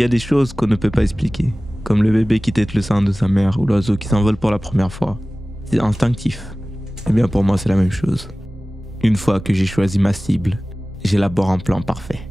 Il y a des choses qu'on ne peut pas expliquer, comme le bébé qui tête le sein de sa mère ou l'oiseau qui s'envole pour la première fois. C'est instinctif. Eh bien pour moi c'est la même chose. Une fois que j'ai choisi ma cible, j'élabore un plan parfait.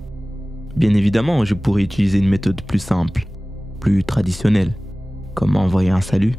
Bien évidemment, je pourrais utiliser une méthode plus simple, plus traditionnelle, comme envoyer un salut.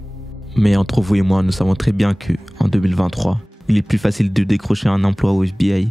Mais entre vous et moi, nous savons très bien que, en 2023, il est plus facile de décrocher un emploi au FBI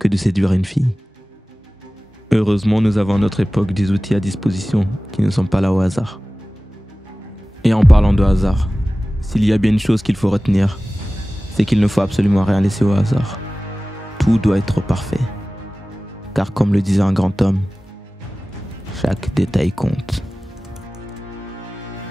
que de séduire une fille. Heureusement, nous avons à notre époque des outils à disposition qui ne sont pas là au hasard. Et en parlant de hasard, s'il y a bien une chose qu'il faut retenir, c'est qu'il ne faut absolument rien laisser au hasard. Tout doit être parfait. Car comme le disait un grand homme, chaque détail compte.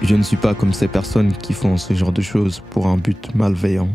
Je ne suis pas comme ces personnes qui font ce genre de choses pour un but malveillant.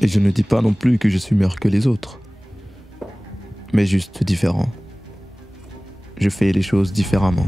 Et je ne dis pas non plus que je suis meilleur que les autres mais juste différent. Je fais les choses différemment.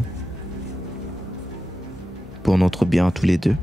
Pour notre bien tous les deux.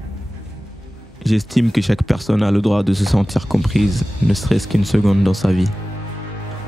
J'estime que chaque personne a le droit de se sentir comprise, ne serait-ce qu'une seconde dans sa vie.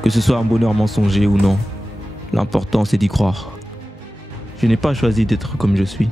Que ce soit un bonheur mensonger ou non, l'important c'est d'y croire. Je n'ai pas choisi d'être comme je suis.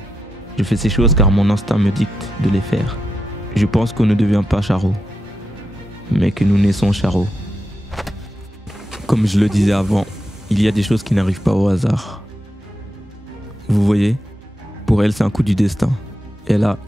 Je fais ces choses car mon instinct me dicte de les faire. Je pense qu'on ne devient pas charreau, mais que nous naissons charreau. Comme je le disais avant, il y a des choses qui n'arrivent pas au hasard. Vous voyez Pour elle, c'est un coup du destin. Elle a...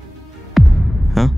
Hein?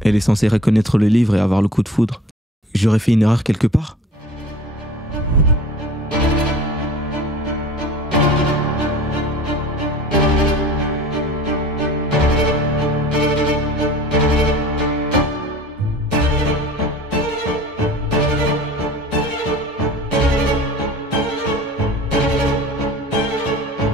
Elle est censée reconnaître le livre et avoir le coup de foudre. J'aurais fait une erreur quelque part?